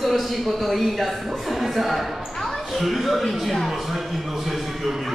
恐ろしいことを言い出すのさチームの最近の成績を見る